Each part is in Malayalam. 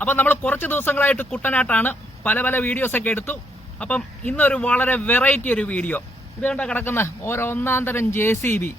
അപ്പം നമ്മൾ കുറച്ച് ദിവസങ്ങളായിട്ട് കുട്ടനാട്ടാണ്. പല പല വീഡിയോസൊക്കെ എടുത്തു. അപ്പം ഇന്നൊരു വളരെ വെറൈറ്റി ഒരു വീഡിയോ ഇത് കണ്ട കിടക്കുന്ന? ഓരോ ഒന്നാം തരം ജെ സി ബി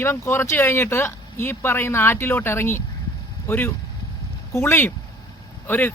ഇവൻ കുറച്ച് കഴിഞ്ഞിട്ട് ഈ പറയുന്ന ആറ്റിലോട്ട് ഇറങ്ങി ഒരു കുളിയും ഒരു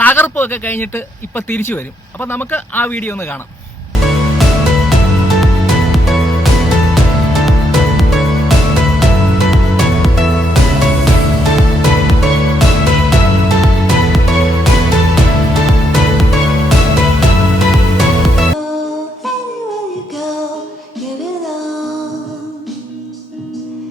തകർപ്പും ഒക്കെ കഴിഞ്ഞിട്ട് ഇപ്പം തിരിച്ചു വരും. അപ്പം നമുക്ക് ആ വീഡിയോ ഒന്ന് കാണാം.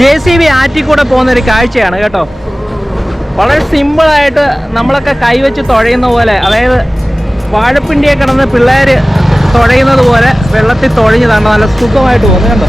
ജെ സി ബി കൂടെ പോകുന്ന ഒരു കാഴ്ചയാണ് കേട്ടോ. വളരെ സിമ്പിളായിട്ട് നമ്മളൊക്കെ കൈവച്ച് തുഴയുന്ന പോലെ അതായത് വാഴപ്പിണ്ടിയെ കിടന്ന് പിള്ളേർ തുഴയുന്നത് പോലെ വെള്ളത്തിൽ തുഴഞ്ഞതാണ്. നല്ല സുഖമായിട്ട് പോകുന്നത് കണ്ടോ?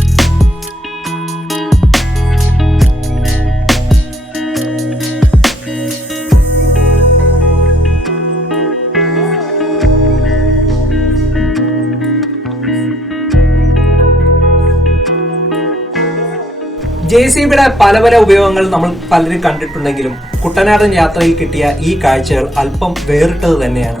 ജെ സി ബിയുടെ പല പല ഉപയോഗങ്ങൾ നമ്മൾ പലരും കണ്ടിട്ടുണ്ടെങ്കിലും കുട്ടനാടൻ യാത്രയിൽ കിട്ടിയ ഈ കാഴ്ചകൾ അല്പം വേറിട്ടത് തന്നെയാണ്.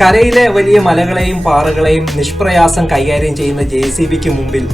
കരയിലെ വലിയ മലകളെയും പാറകളെയും നിഷ്പ്രയാസം കൈകാര്യം ചെയ്യുന്ന ജെ സി ബിക്ക് മുമ്പിൽ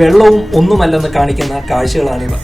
വെള്ളവും ഒന്നുമല്ലെന്ന് കാണിക്കുന്ന കാഴ്ചകളാണിവ.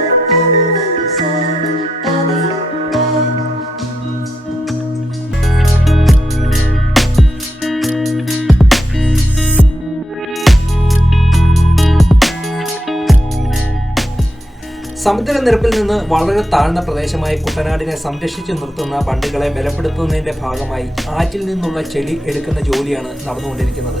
സമുദ്രനിരപ്പിൽ നിന്ന് വളരെ താഴ്ന്ന പ്രദേശമായ കുട്ടനാടിനെ സംരക്ഷിച്ചു നിർത്തുന്ന പണ്ടുകളെ ബലപ്പെടുത്തുന്നതിന്റെ ഭാഗമായി ആറ്റിൽ നിന്നുള്ള ചെളി എടുക്കുന്ന ജോലിയാണ് നടന്നുകൊണ്ടിരിക്കുന്നത്.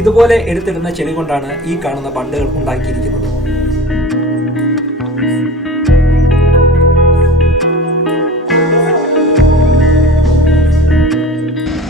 ഇതുപോലെ എടുത്തിടുന്ന ചെളി കൊണ്ടാണ് ഈ കാണുന്ന ബണ്ടുകൾ ഉണ്ടാക്കിയിരിക്കുന്നത്.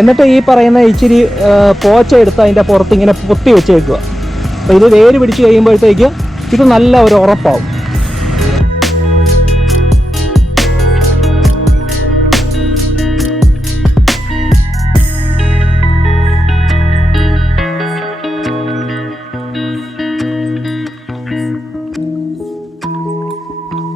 എന്നിട്ട് ഈ പറയുന്ന ഇച്ചിരി പോച്ച എടുത്ത് അതിന്റെ പുറത്ത് ഇങ്ങനെ പൊത്തി വെച്ചേക്കുക. അപ്പോൾ ഇത് വേര് പിടിച്ച് കഴിയുമ്പോഴത്തേക്ക് ഇത് നല്ല ഒരു ഉറപ്പാവും.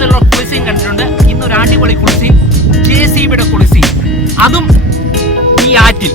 പലതരത്തിലുള്ള കുളിസീൻ കണ്ടിട്ടുണ്ട്. ഇന്നൊരു അടിപൊളി കുളിസീൻ ജെ സി ബിയുടെ കുളിസീൻ. അതും ഈ ആറ്റിൽ.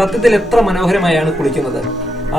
സത്യത്തിൽ എത്ര മനോഹരമായാണ് കുളിക്കുന്നത്.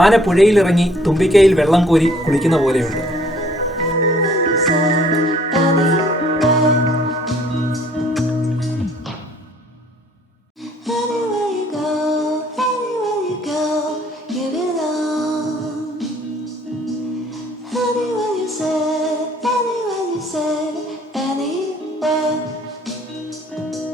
ആന പുഴയിലിറങ്ങി തുമ്പിക്കൈയിൽ വെള്ളം കോരി കുളിക്കുന്ന പോലെയുണ്ട്.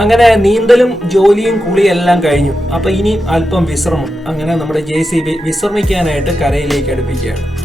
അങ്ങനെ നീന്തലും ജോലിയും കുളിയും എല്ലാം കഴിഞ്ഞു. അപ്പൊ ഇനി അല്പം വിശ്രമം. അങ്ങനെ നമ്മുടെ ജെ സി ബി വിശ്രമിക്കാനായിട്ട് കരയിലേക്ക് അടുപ്പിക്കുകയാണ്.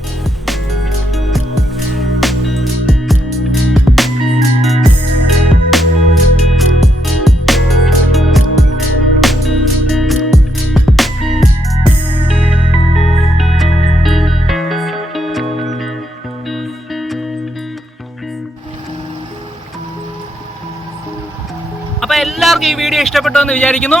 എല്ലാവർക്കും ഈ വീഡിയോ ഇഷ്ടപ്പെട്ടു എന്ന് വിചാരിക്കുന്നു.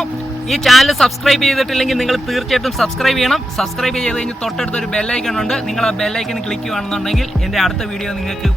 ഈ ചാനൽ സബ്സ്ക്രൈബ് ചെയ്തിട്ടില്ലെങ്കിൽ നിങ്ങൾ തീർച്ചയായിട്ടും സബ്സ്ക്രൈബ് ചെയ്യണം. സബ്സ്ക്രൈബ് ചെയ്ത് കഴിഞ്ഞ് തൊട്ടടുത്ത് ഒരു ബെല്ലൈക്കൺ ഉണ്ട്. നിങ്ങൾ ആ ബെല്ലൈക്കൺ ക്ലിക്ക് ചെയ്യുകയാണെന്നുണ്ടെങ്കിൽ എന്റെ അടുത്ത വീഡിയോ നിങ്ങൾക്ക്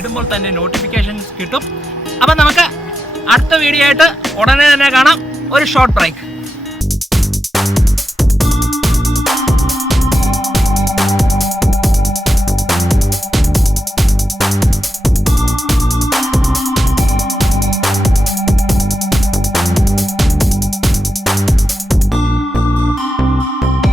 ഇടുമ്പോൾ തന്നെ നോട്ടിഫിക്കേഷൻസ് കിട്ടും. അപ്പം നമുക്ക് അടുത്ത വീഡിയോ ആയിട്ട് ഉടനെ തന്നെ കാണാം. ഒരു ഷോർട്ട് ബ്രേക്ക്